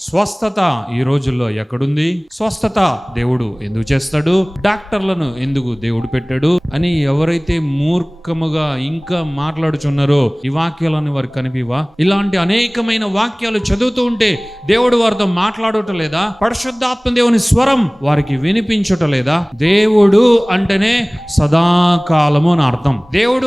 స్వస్థత ఈ రోజుల్లో ఎక్కడుంది? స్వస్థత దేవుడు ఎందుకు చేస్తాడు? డాక్టర్లను ఎందుకు దేవుడు పెట్టాడు? అని ఎవరైతే మూర్ఖముగా ఇంకా మాట్లాడుచున్నారో ఈ వాక్యాలని వారికి కనిపివా ఇలాంటి అనేకమైన వాక్యాలు చదువుతూ ఉంటే దేవుడు వారితో మాట్లాడటం లేదా? పరిశుద్ధాత్మ దేవుని స్వరం వారికి వినిపించటం లేదా? దేవుడు అంటేనే సదాకాలము అని అర్థం. దేవుడు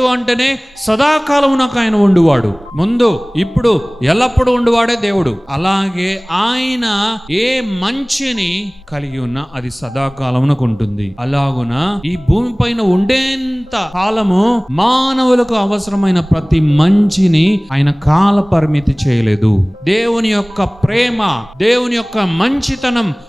అంటేనే సదాకాలము నాకు ఆయన ఉండువాడు. ముందు ఇప్పుడు ఎల్లప్పుడూ ఉండువాడే దేవుడు. అలాగే ఆయన ఏ మంచిని కలిగి ఉన్నా అది సదాకాలమునకు ఉంటుంది. అలాగున ఈ భూమి పైన ఉండే ఉండేంత కాలము మానవులకు అవసరమైన ప్రతి మంచిని ఆయన కాల పరిమితి చేయలేదు. దేవుని యొక్క ప్రేమ దేవుని యొక్క మంచితనం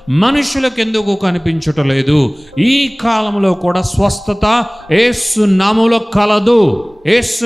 మనుషులకు ఎందుకు కనిపించటలేదు? ఈ కాలంలో కూడా స్వస్థత ఏసు నాములో కలదు. ఏసు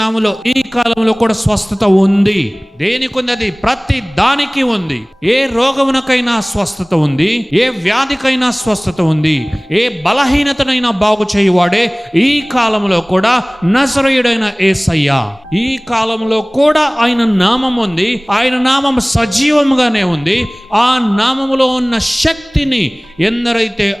ఈ కాలంలో కూడా స్వస్థత ఉంది. దేనికి ఉంది అది ప్రతి దానికి ఉంది. ఏ రోగమునకైనా స్వస్థత ఉంది. ఏ వ్యాధికైనా స్వస్థత ఉంది. ఏ బలహీనతనైనా బాగు చేయువాడే ఈ కాలంలో కూడా నజరయుడైన ఏసయ్య. ఈ కాలంలో కూడా ఆయన నామం ఉంది. ఆయన నామం సజీవముగానే ఉంది. ఆ నామములో ఉన్న శక్తిని ఎందరైతే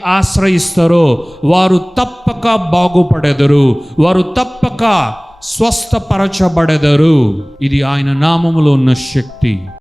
ఆశ్రయిస్తారో వారు తప్పక బాగుపడెదరు వారు తప్పక స్వస్థపరచబడెదరు. ఇది ఆయన నామములో ఉన్న శక్తి.